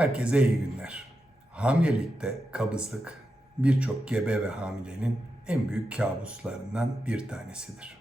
Herkese iyi günler. Hamilelikte kabızlık birçok gebe ve hamilenin en büyük kabuslarından bir tanesidir.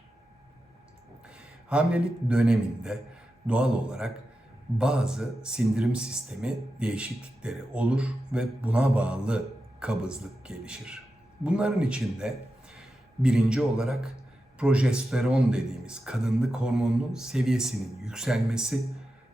Hamilelik döneminde doğal olarak bazı sindirim sistemi değişiklikleri olur ve buna bağlı kabızlık gelişir. Bunların içinde birinci olarak progesteron dediğimiz kadınlık hormonunun seviyesinin yükselmesi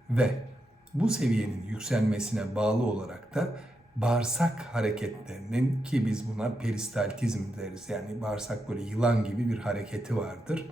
ve bu seviyenin yükselmesine bağlı olarak da bağırsak hareketlerinin ki biz buna peristaltizm deriz. Yani bağırsak böyle yılan gibi bir hareketi vardır.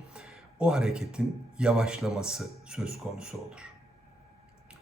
O hareketin yavaşlaması söz konusu olur.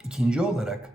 İkinci olarak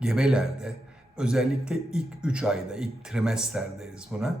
gebelerde özellikle ilk 3 ayda, ilk trimester deriz buna,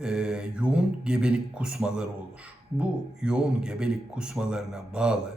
e, yoğun gebelik kusmaları olur. Bu yoğun gebelik kusmalarına bağlı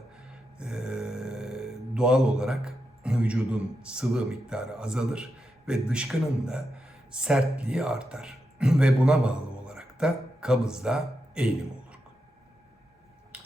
e, doğal olarak vücudun sıvı miktarı azalır ve dışkının da sertliği artar. ve buna bağlı olarak da kabızda eğilim olur.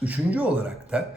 Üçüncü olarak da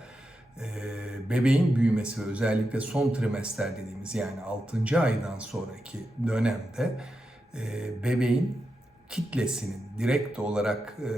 e, bebeğin büyümesi özellikle son trimester dediğimiz yani 6. aydan sonraki dönemde e, bebeğin kitlesinin direkt olarak e,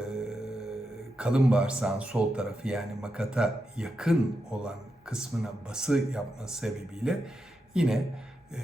kalın bağırsağın sol tarafı yani makata yakın olan kısmına bası yapması sebebiyle yine e,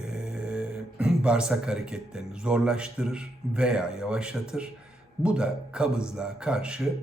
bağırsak hareketlerini zorlaştırır veya yavaşlatır. Bu da kabızlığa karşı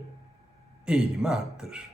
eğilimi arttırır.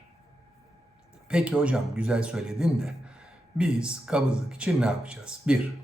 Peki hocam güzel söyledin de biz kabızlık için ne yapacağız? Bir,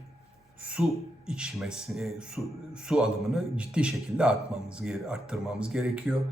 su içmesini, su, su alımını ciddi şekilde artmamız, arttırmamız gerekiyor.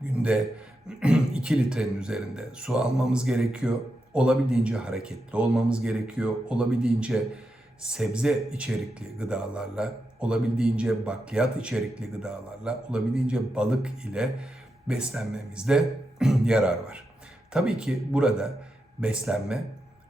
Günde 2 litrenin üzerinde su almamız gerekiyor. Olabildiğince hareketli olmamız gerekiyor. Olabildiğince sebze içerikli gıdalarla, olabildiğince bakliyat içerikli gıdalarla, olabildiğince balık ile beslenmemizde yarar var. Tabii ki burada beslenme,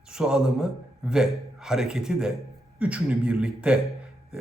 su alımı ve hareketi de üçünü birlikte e,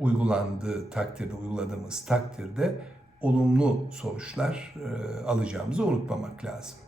uygulandığı takdirde, uyguladığımız takdirde olumlu sonuçlar e, alacağımızı unutmamak lazım.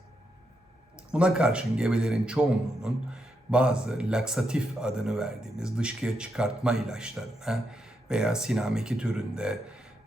Buna karşın gebelerin çoğunluğunun bazı laksatif adını verdiğimiz dışkıya çıkartma ilaçlarına veya sinameki türünde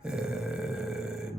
e,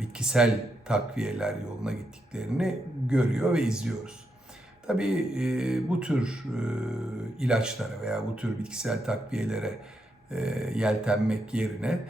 bitkisel takviyeler yoluna gittiklerini görüyor ve izliyoruz. Tabii e, bu tür e, ilaçlara veya bu tür bitkisel takviyelere e, yeltenmek yerine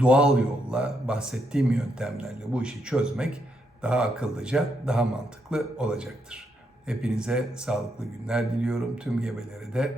doğal yolla bahsettiğim yöntemlerle bu işi çözmek daha akıllıca, daha mantıklı olacaktır. Hepinize sağlıklı günler diliyorum. Tüm gebelere de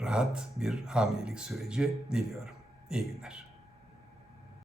rahat bir hamilelik süreci diliyorum. İyi günler.